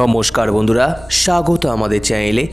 নমস্কার বন্ধুরা, স্বাগত আমাদের চ্যানেলে।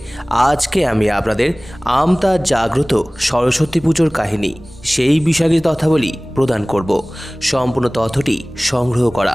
আজকে আমি আপনাদের আমতা জাগ্রত সরস্বতী পুজোর কাহিনী, সেই বিষয়ে তথ্যাবলী প্রদান করব। সম্পূর্ণ তথ্যটি সংগ্রহ করা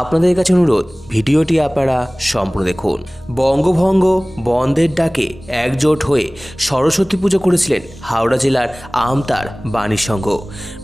আপনাদের কাছে অনুরোধ, ভিডিওটি আপনারা সম্পূর্ণ দেখুন। বঙ্গভঙ্গ বন্ধের ডাকে একজোট হয়ে সরস্বতী পুজো করেছিলেন হাওড়া জেলার আমতার বাণী সংঘ।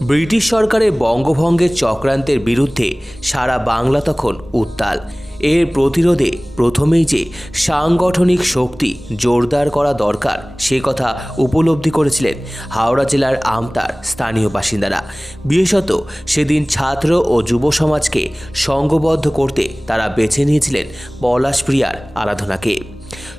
ব্রিটিশ সরকারের বঙ্গভঙ্গের চক্রান্তের বিরুদ্ধে সারা বাংলা তখন উত্তাল। এর প্রতিরোধে প্রথমেই যে সাংগঠনিক শক্তি জোরদার করা দরকার, সে কথা উপলব্ধি করেছিলেন হাওড়া জেলার আমতার স্থানীয় বাসিন্দারা। বিশেষত সেদিন ছাত্র ও যুব সমাজকে সংঘবদ্ধ করতে তারা বেছে নিয়েছিলেন পলাশপ্রিয়ার আরাধনাকে।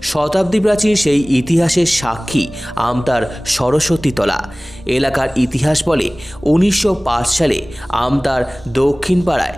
শতাব্দী প্রাচীন সেই ইতিহাসের সাক্ষী আমতার সরস্বতীতলা। এলাকার ইতিহাস বলে উনিশশো পাঁচ সালে আমতার দক্ষিণ পাড়ায়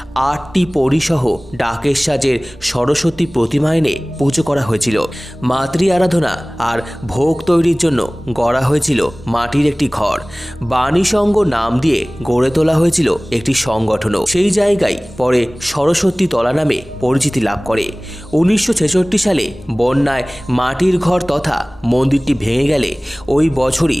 আটটি পরিসহ ডাকের সাজের সরস্বতী প্রতিমা এনে পুজো করা হয়েছিল। মাতৃ আরাধনা আর ভোগ তৈরির জন্য গড়া হয়েছিল মাটির একটি ঘর। বাণীসঙ্গ নাম দিয়ে গড়ে তোলা হয়েছিল একটি সংগঠনও। সেই জায়গায় পরে সরস্বতী তলা নামে পরিচিতি লাভ করে। উনিশশো ছেষট্টি সালে বন্যায় মাটির ঘর তথা মন্দিরটি ভেঙে গেলে ওই বছরই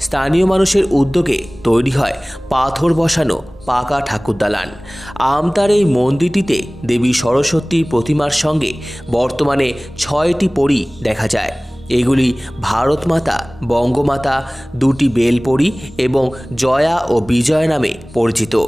স্থানীয় মানুষের উদ্যোগে তৈরি হয় পাথর বসানো পাকা ঠাকুর দালান আমতার এই মন্দিরটিতে দেবী সরস্বতী প্রতিমার সঙ্গে বর্তমানে ছয়টি পরী দেখা যায়। এগুলি ভারতমাতা, বঙ্গমাতা, দুটি বেলপরি এবং জয়া ও বিজয় নামে পরিচিত।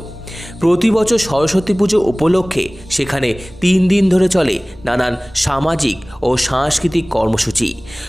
প্রতি বছর সরস্বতী পুজো উপলক্ষে সেখানে তিন দিন ধরে চলে নানান সামাজিক ও সাংস্কৃতিক কর্মসূচি।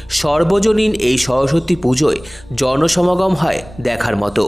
সর্বজনীন এই সরস্বতী পুজোয় জনসমাগম হয় দেখার মতো।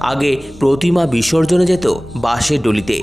আগে প্রতিমা বিসর্জনে যেত বাঁশের ডলিতে,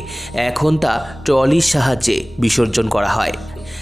এখন তা ট্রলির সাহায্যে বিসর্জন করা হয়।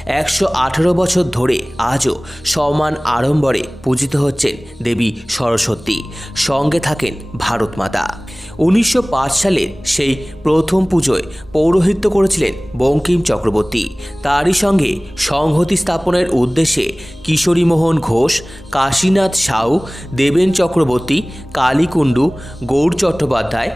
একশো আঠেরো বছর ধরে আজও সমান আড়ম্বরে পূজিত হচ্ছেন দেবী সরস্বতী। সঙ্গে থাকেন ভারত মাতা। উনিশশো সালের সেই প্রথম পুজোয় পৌরোহিত্য করেছিলেন বঙ্কিম চক্রবর্তী। তারই সঙ্গে সংহতি স্থাপনের উদ্দেশ্যে কিশোরীমোহন ঘোষ, কাশীনাথ সাউ, দেবেন চক্রবর্তী, কালীকুণ্ডু গৌড় চট্টোপাধ্যায়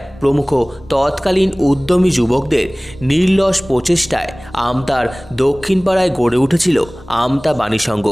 প্রমুখ তৎকালীন উদ্যমী যুবকদের নির্লস প্রচেষ্টায় আমতার দক্ষিণ পাড়ায় গড়ে উঠেছিল আমতা বাণী সংঘ।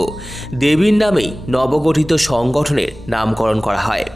দেবীর নামেই নবগঠিত সংগঠনের নামকরণ করা হয়।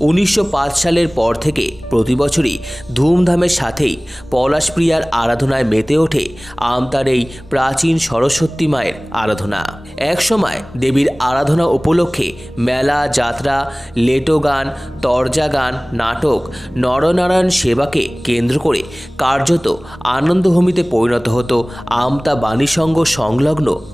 উনিশশো পাঁচ সালের পর থেকে প্রতি বছরই ধুমধামের সাথেই পলাশপ্রিয়ার আরাধনায় মেতে ওঠে আমতার এই প্রাচীন সরস্বতী মায়ের আরাধনা। একসময় দেবীর আরাধনা উপলক্ষে মেলা, যাত্রা, লেটো গান, তরজা গান, নাটক, নরনারায়ণ সেবাকে কেন্দ্র করে কার্যত আনন্দভূমিতে পরিণত হতো আমতা বাণীসংঘ সংলগ্ন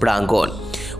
প্রাঙ্গণ।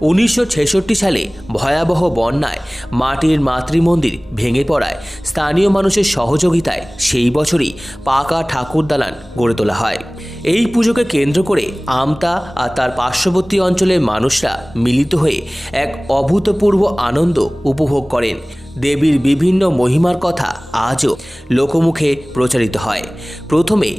উনিশশো ছেষট্টি সালে ভয়াবহ বন্যায় মাটির মাতৃমন্দির ভেঙে পড়ায় স্থানীয় মানুষের সহযোগিতায় সেই বছরই পাকা ঠাকুর দালান গড়ে তোলা হয়। এই পুজোকে কেন্দ্র করে আমতা আর তার পার্শ্ববর্তী অঞ্চলের মানুষরা মিলিত হয়ে এক অভূতপূর্ব আনন্দ উপভোগ করেন। দেবীর বিভিন্ন মহিমার কথা আজও লোকমুখে প্রচারিত হয়। প্রথমে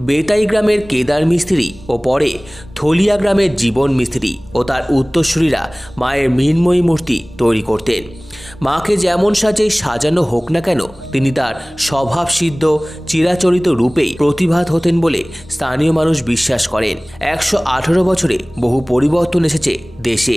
বেতাই গ্রামের কেদার মিস্ত্রি ও পরে থলিয়া গ্রামের জীবন মিস্ত্রি ও তার উত্তরসূরিরা মায়ের মৃন্ময়ী মূর্তি তৈরি করতেন। মাকে যেমন সাজে সাজানো হোক না কেন, তিনি তার স্বভাবসিদ্ধ, চিরাচরিত রূপেই প্রতিভাত হতেন বলে স্থানীয় মানুষ বিশ্বাস করেন। একশো আঠেরো বছরে বহু পরিবর্তন এসেছে দেশে।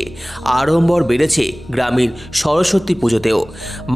আড়ম্বর বেড়েছে গ্রামীণ সরস্বতী পুজোতেও।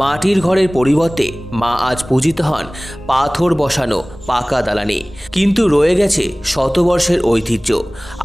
মাটির ঘরের পরিবর্তে মা আজ পূজিত হন পাথর বসানো পাকা দালানে। কিন্তু রয়ে গেছে শতবর্ষের ঐতিহ্য।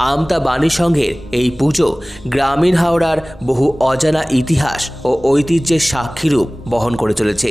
আমতা বাণী সংঘের এই পুজো গ্রামীণ হাওড়ার বহু অজানা ইতিহাস ও ঐতিহ্যের সাক্ষীরূপ বহন করে চলেছে।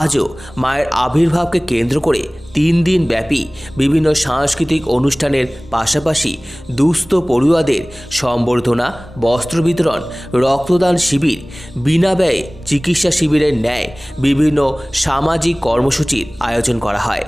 আজও মায়ের আবির্ভাবকে কেন্দ্র করে তিন দিন ব্যাপী বিভিন্ন সাংস্কৃতিক অনুষ্ঠানের পাশাপাশি দুস্থ পড়ুয়াদের সম্বর্ধনা, বস্ত্র বিতরণ, রক্তদান শিবির, বিনা ব্যয়ে চিকিৎসা শিবিরের ন্যায় বিভিন্ন সামাজিক কর্মসূচির আয়োজন করা হয়।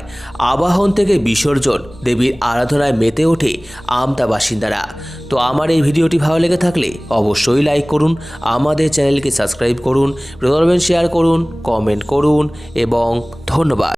আবাহন থেকে বিসর্জন দেবীর আরাধনায় মেতে ওঠে আমতা বাসিন্দারা। তো আমার এই ভিডিওটি ভালো লেগে থাকলে অবশ্যই লাইক করুন, আমাদের চ্যানেলকে সাবস্ক্রাইব করুন প্রদর্বেন শেয়ার করুন কমেন্ট করুন এবং ধন্যবাদ।